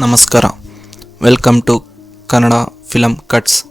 ನಮಸ್ಕಾರ. Welcome to Kannada film cuts.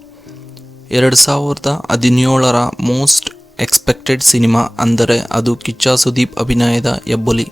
ಎರಡು ಸಾವಿರದ ಹದಿನೇಳರ ಮೋಸ್ಟ್ ಎಕ್ಸ್ಪೆಕ್ಟೆಡ್ ಸಿನಿಮಾ ಅಂದರೆ ಅದು ಕಿಚ್ಚ ಸುದೀಪ್ ಅಭಿನಯದ ಹೆಬ್ಬುಲಿ.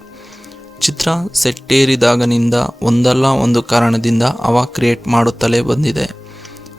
ಚಿತ್ರ ಸೆಟ್ಟೇರಿದಾಗನಿಂದ ಒಂದಲ್ಲ ಒಂದು ಕಾರಣದಿಂದ ಅವ ಕ್ರಿಯೇಟ್ ಮಾಡುತ್ತಲೇ ಬಂದಿದೆ.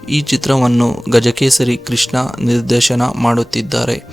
ಈ ಚಿತ್ರವನ್ನು ಗಜಕೇಸರಿ ಕೃಷ್ಣ ನಿರ್ದೇಶನ ಮಾಡುತ್ತಿದ್ದಾರೆ.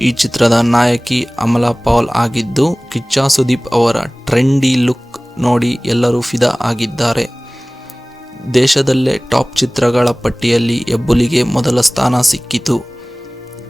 ಈ ಚಿತ್ರದ ನಾಯಕಿ ಅಮಲಾ ಪಾಲ್ ಆಗಿದ್ದು ಕಿಚ್ಚ ಸುದೀಪ್ ಅವರ ಟ್ರೆಂಡಿ ಲುಕ್ ನೋಡಿ ಎಲ್ಲರೂ ಫಿದಾ ಆಗಿದ್ದಾರೆ. ದೇಶದಲ್ಲೇ ಟಾಪ್ ಚಿತ್ರಗಳ ಪಟ್ಟಿಯಲ್ಲಿ ಹೆಬ್ಬುಲಿಗೆ ಮೊದಲ ಸ್ಥಾನ ಸಿಕ್ಕಿತು.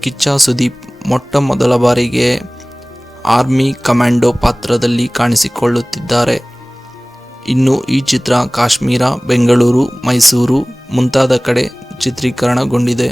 ಕಿಚ್ಚ ಸುದೀಪ್ ಮೊಟ್ಟ ಮೊದಲ ಬಾರಿಗೆ ಆರ್ಮಿ ಕಮಾಂಡೋ ಪಾತ್ರದಲ್ಲಿ ಕಾಣಿಸಿಕೊಳ್ಳುತ್ತಿದ್ದಾರೆ. ಇನ್ನು ಈ ಚಿತ್ರ ಕಾಶ್ಮೀರ, ಬೆಂಗಳೂರು, ಮೈಸೂರು ಮುಂತಾದ ಕಡೆ ಚಿತ್ರೀಕರಣಗೊಂಡಿದೆ.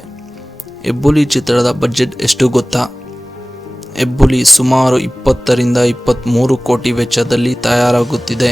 ಹೆಬ್ಬುಲಿ ಚಿತ್ರದ ಬಜೆಟ್ ಎಷ್ಟು ಗೊತ್ತಾ? ಹೆಬ್ಬುಲಿ ಸುಮಾರು ಇಪ್ಪತ್ತರಿಂದ ಇಪ್ಪತ್ತ್ಮೂರು ಕೋಟಿ ವೆಚ್ಚದಲ್ಲಿ ತಯಾರಾಗುತ್ತಿದೆ.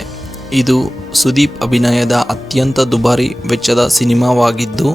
ಇದು ಸುದೀಪ್ ಅಭಿನಯದ ಅತ್ಯಂತ ದುಬಾರಿ ವೆಚ್ಚದ ಸಿನಿಮಾವಾಗಿದ್ದು,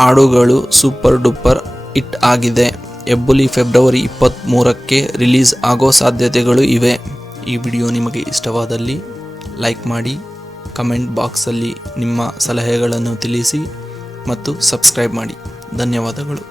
ಹಾಡುಗಳು ಸೂಪರ್ ಡೂಪರ್ ಹಿಟ್ ಆಗಿದೆ. ಹೆಬ್ಬುಲಿ ಫೆಬ್ರವರಿ ಇಪ್ಪತ್ತ್ಮೂರಕ್ಕೆ ರಿಲೀಸ್ ಆಗೋ ಸಾಧ್ಯತೆಗಳು ಇವೆ. ಈ ವಿಡಿಯೋ ನಿಮಗೆ ಇಷ್ಟವಾದಲ್ಲಿ ಲೈಕ್ ಮಾಡಿ, ಕಮೆಂಟ್ ಬಾಕ್ಸಲ್ಲಿ ನಿಮ್ಮ ಸಲಹೆಗಳನ್ನು ತಿಳಿಸಿ ಮತ್ತು ಸಬ್ಸ್ಕ್ರೈಬ್ ಮಾಡಿ. ಧನ್ಯವಾದಗಳು.